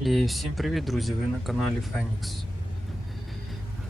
І всім привіт, друзі! Ви на каналі Phoenix.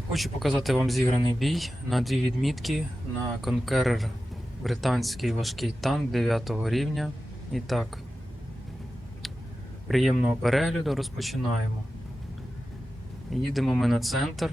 Хочу показати вам зіграний бій на дві відмітки на Conqueror британський важкий танк 9 рівня. І так, приємного перегляду розпочинаємо. Їдемо ми на центр.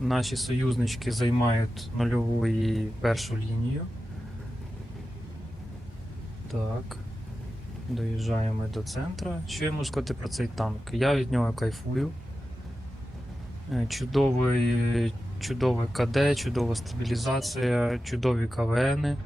Наші союзнички займають нульову і першу лінію. Так. Доїжджаємо до центра. Що я можу сказати про цей танк? Я від нього кайфую. Е, Чудовий, чудовий КД, чудова стабілізація, чудові КВНи.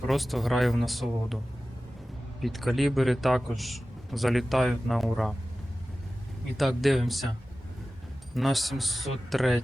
Просто граю в насолоду. Під калібри також залітають на ура. І так, дивимося. Наш 703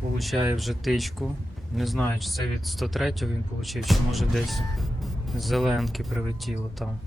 получає вже тичку. Не знаю, чи це від 103 він получив, чи може десь зеленки прилетіло там.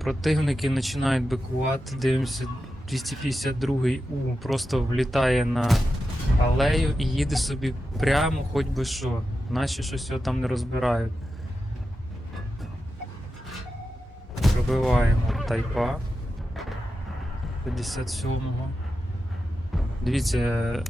Противники починають бикувати, дивимося, 252-й У просто влітає на алею і їде собі прямо хоч би що. Наче щось його там не розбирають. Пробиваємо тайпа 57-го. Дивіться,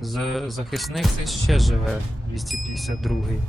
за- захисник це ще живе 252-й.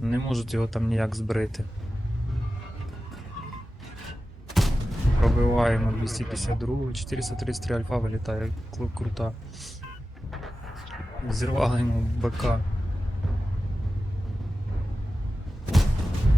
Не можуть його там ніяк збрити. Пробиваємо 252, 433 альфа вилітає, крута. Зірвали йому БК.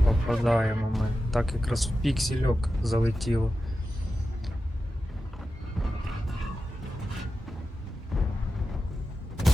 Попадаємо ми. Так якраз в піксельок залетіло.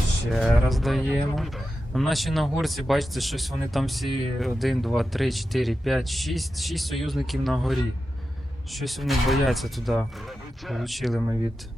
Ще раз даємо. Ну, наші на горці, бачите, щось вони там всі 1, 2, 3, 4, 5, 6, 6 союзників на горі. Щось вони бояться туди. Получили ми від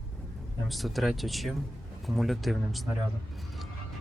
М103 чим? Кумулятивним снарядом.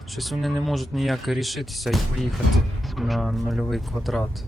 Щось вони не можуть ніяк рішитися і поїхати на нульовий квадрат.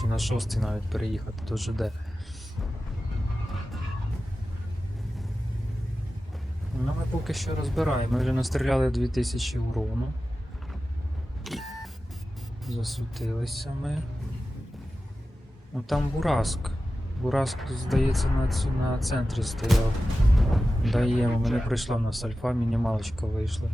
Чи на шостий навіть переїхати до ЖД. Ну ми поки що розбираємо. Ми вже настріляли 2000 урону. Засвітилися ми. Ну там Бураск. Бураск, здається, на, ці- на центрі стояв. Даємо, мене прийшла в нас альфа, мінімалочка вийшла.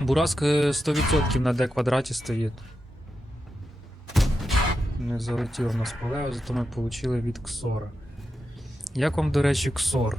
Бураск е, 100% на Д квадраті стоїть. Не залетіло в нас поле, зато ми отримали від Ксора. Як вам, до речі, Ксор?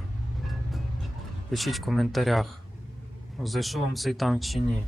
Пишіть в коментарях. Зайшов вам цей танк чи ні.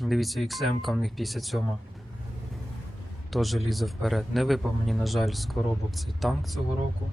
Дивіться, XM в них 57. Теж лізе вперед. Не випав мені, на жаль, з коробок цей танк цього року.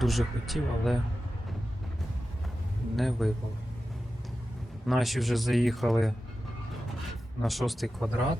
Дуже хотів, але не випав. Наші вже заїхали на шостий квадрат.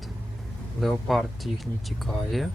Леопард їхній тікає.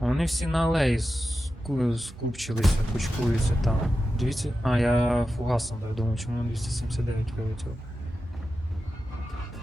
Вони всі на алеї скупчилися, кучкуються там. Дивіться. А, я фугасом дав, думаю, чому 279 вилетів.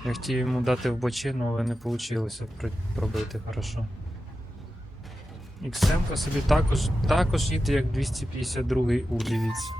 Я хотів йому дати в бочину, але не вийшло пробити хорошо. XM собі також, також їде як 252 У, дивіться.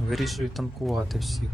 Вирішують танкувати всіх.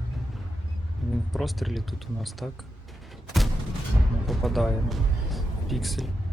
Він в прострілі тут у нас, так? Ми попадаємо. Піксель.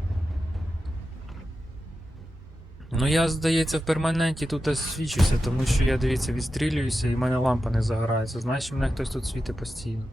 Ну я, здається, в перманенті тут свічуся, тому що я, дивіться, відстрілююся і в мене лампа не загорається. Значить мене хтось тут світить постійно.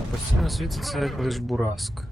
А постійно світиться лише бураск.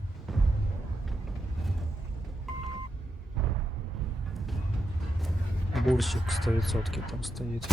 Бурщик 100% там стоїть.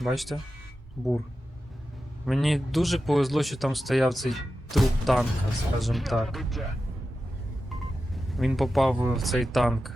Бачите? Бур. Мені дуже повезло, що там стояв цей труп танка, скажімо так. Він попав в цей танк.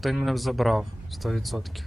То він мене забрав 100%.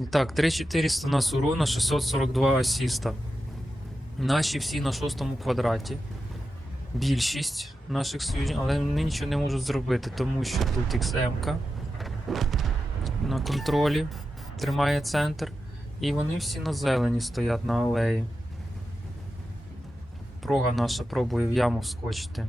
І так, 3400 у нас урона, 642 асіста. Наші всі на шостому квадраті. Більшість наших союзників, але вони нічого не можуть зробити, тому що тут XM на контролі тримає центр. І вони всі на зелені стоять на алеї. Прога наша пробує в яму вскочити.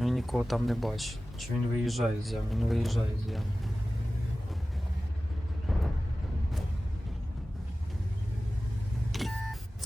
І нікого там не бачить. Чи він виїжджає з ями? Він виїжджає з ями.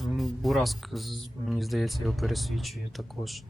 Ну, Бураск, мені здається, його пересвічує також.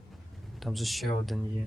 Там же ще один є.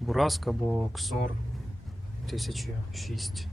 Бураск або Ксор 1006.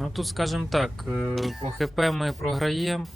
Ну тут, скажімо так, е, по ХП ми програємо,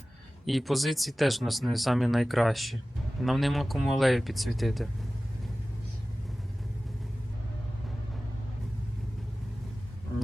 і позиції теж у нас не самі найкращі. Нам нема кому алею підсвітити.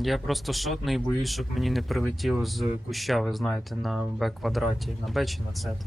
Я просто шотний боюсь, щоб мені не прилетіло з куща, ви знаєте, на Б квадраті, на Б чи на С.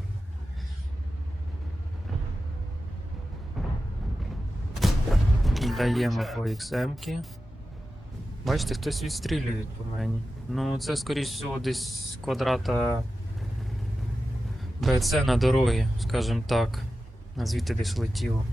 Даємо по XM-ки. Бачите, хтось відстрілює по мені. Ну, це, скоріш всього, десь квадрата БЦ на дорогі, скажімо так. Звідти десь летіло.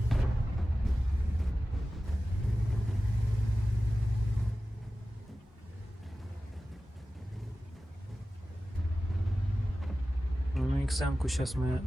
Ну, XM-ку зараз ми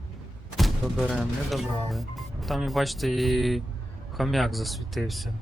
доберемо, не добрали. Там і бачите, і хомяк засвітився.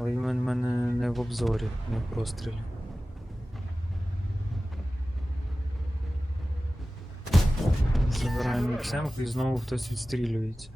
Але він в мене не в обзорі, не в прострілі. Забираємо XM і знову хтось відстрілюється.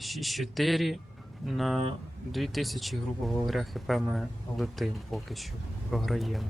6-4 на 2000, грубо говоря, хп ми летим поки що. Програємо.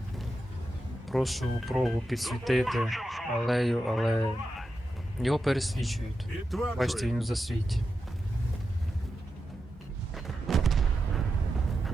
Прошу прогу підсвітити алею, але його пересвічують. Бачите, він в засвіті.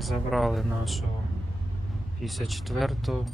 Забрали нашого 54-го.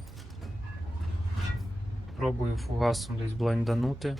Пробую фугасом десь блайнданути.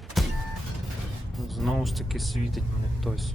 Знову ж таки світить мене хтось.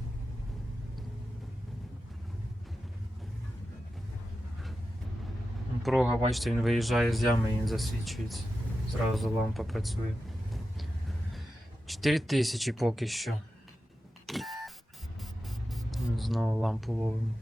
Прога, бачите, він виїжджає з ями і він засвічується. Зразу лампа працює. 4000 поки що. Знову лампу ловимо.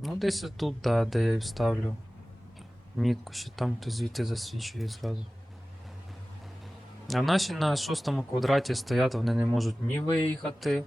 Ну, десь тут, да, де я і вставлю мітку, що там хтось звідти засвічує зразу. А наші на шостому квадраті стоять, вони не можуть ні виїхати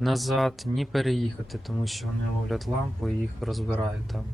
назад, ні переїхати, тому що вони ловлять лампу і їх розбирають там.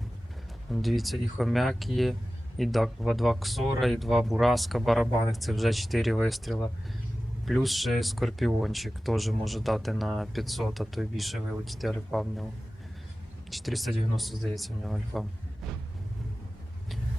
Дивіться, і хомяк є, і два, ксора, і два бураска барабанних, це вже 4 вистріла. Плюс ще скорпіончик теж може дати на 500, а то й більше вилетіти в нього. 490, здається, в нього альфа.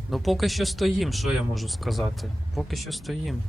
Ну поки що стоїм, що я можу сказати? Поки що стоїм.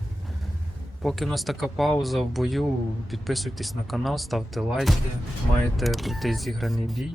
Поки в нас така пауза в бою, підписуйтесь на канал, ставте лайки, маєте крутий зіграний бій,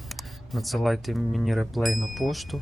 надсилайте мені реплей на пошту.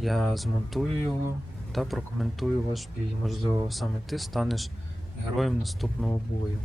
Я змонтую його та прокоментую ваш бій. Можливо, саме ти станеш героєм наступного бою.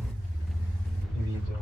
Відео.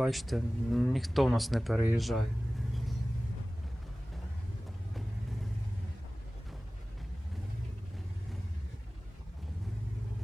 Бачите, ніхто в нас не переїжджає.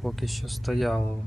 Поки що стояло.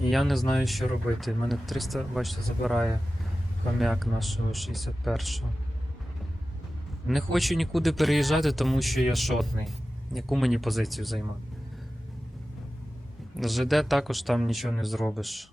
І я не знаю, що робити. Мене 300, бачите, забирає хомяк нашого 61-го. Не хочу нікуди переїжджати, тому що я шотний. Яку мені позицію займати? ЖД також там нічого не зробиш.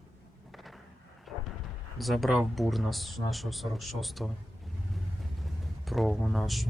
Забрав бур нас, нашого 46-го. Прогу нашу.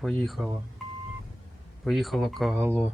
Поїхала. Поїхало кагало.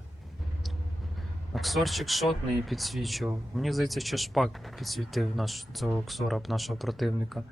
Аксорчик шотний підсвічував. Мені здається, що шпак підсвітив наш, цього ксора нашого противника.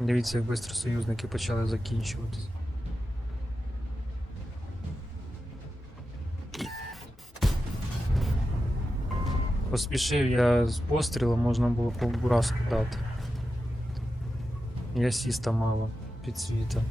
Дивіться, як швидко союзники почали закінчуватись. Поспішив я з пострілом, можна було по бураску дати. І асіста мало підсвіта.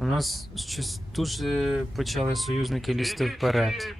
У нас щось дуже почали союзники лізти вперед.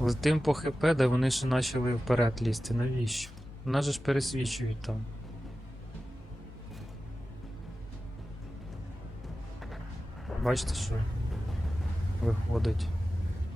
Летим по ХП, де вони ще почали вперед лізти. Навіщо? Нас ж пересвічують там. Бачите, що виходить.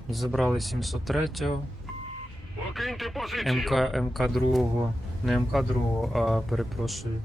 Забрали 703-го, МК, МК-2, не МК-2, а перепрошую.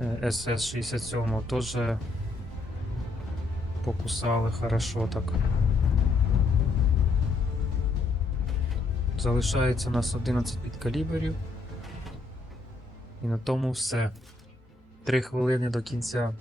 е, СС-67 теж покусали хорошо так. Залишається у нас 11 підкаліберів. І на тому все. Три хвилини до кінця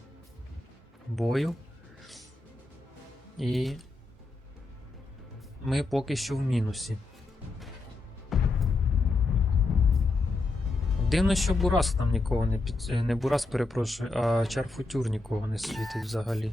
бою. І ми поки що в мінусі. Дивно, що Бураск нам нікого не під. е, Не Бураск, перепрошую, а Чарфутюр нікого не світить взагалі.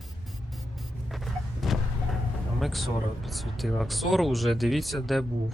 А ми Ксора підсвітили. А Ксору вже дивіться, де був.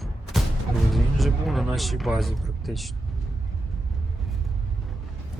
Він же був на нашій базі практично.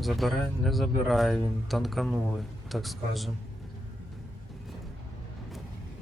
Забирає, не забирає він, танканули, так скажем.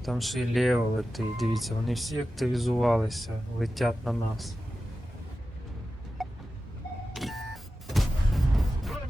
Там ще й Лео летить, дивіться, вони всі активізувалися, летять на нас.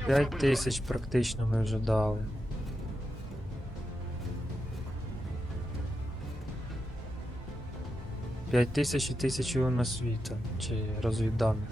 5 тисяч практично ми вже дали. П'ять тисяч і тисячу на світа, чи розвідданих.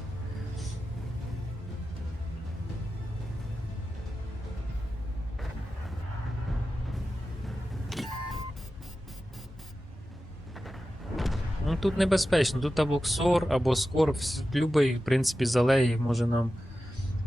Тут небезпечно, тут або ксор, або скор, любий, в принципі, з алеї може нам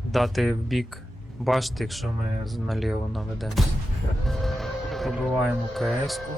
дати в бік башти, якщо ми наліво наведемося. Пробиваємо КС-ку.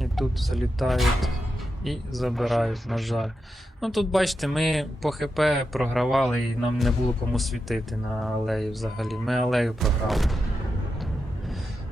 І тут залітають і забирають, на жаль. Ну тут бачите, ми по ХП програвали і нам не було кому світити на алеї взагалі. Ми алею програли.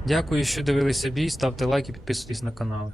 Дякую, що дивилися бій, ставте лайки, підписуйтесь на канал.